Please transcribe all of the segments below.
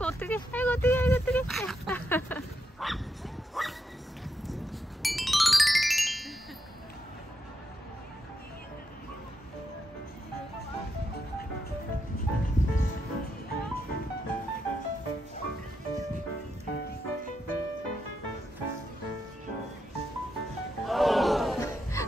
아이고 어떡해. 아이고 어떡해. 아이고 어떡해.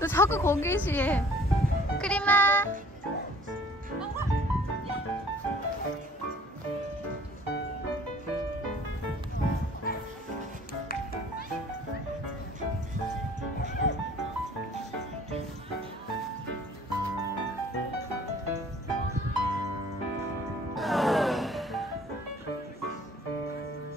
너 자꾸 거기에 시해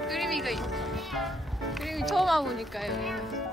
그림이가 그림이 처음 와보니까요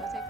어색해.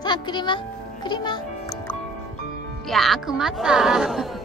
자 그림아 그림아. 야 그맞다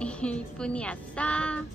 이쁜이 왔어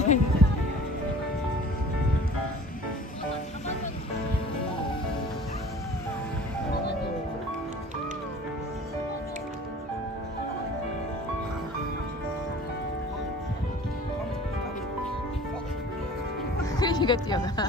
이가 뛰어나.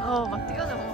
어막 뛰어나